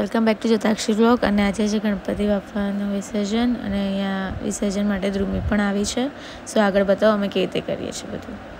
Welcome back to Jatakshi vlog અને આજે છે ગણપતિ બાપાનું વિસર્જન અને અહીંયા વિસર્જન માટે ધ્રુમી પણ આવી છે. સો આગળ બતાવો અમે કેવી રીતે કરીએ છીએ બધું.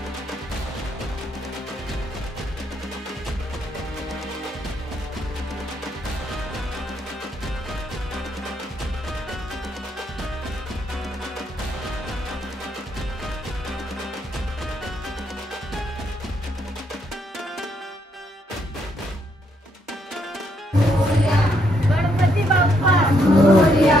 बाप्पा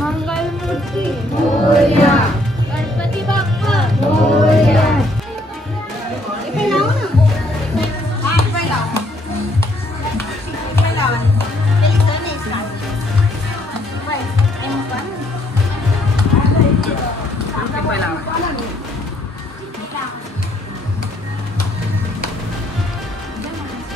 मंगल मूर्ती गणपती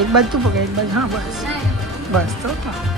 એક બાજુ તું પકડ એક બાજુ હા બસ. બસ તો.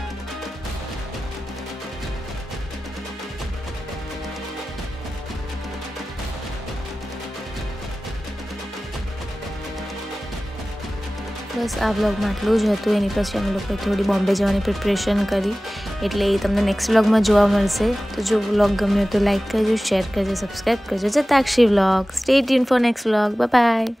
બસ આ વ્લોગમાં આટલું જ હતું. એની પછી અમે લોકોએ થોડી બોમ્બે જવાની પ્રિપરેશન કરી. એટલે એ તમને નેક્સ્ટ વ્લોગમાં જોવા મળશે. તો જો વ્લોગ ગમ્યો તો લાઈક કરજો શેર કરજો સબસ્ક્રાઈબ કરજો. Jatakshi vlog. Stay tune for next vlog. Bye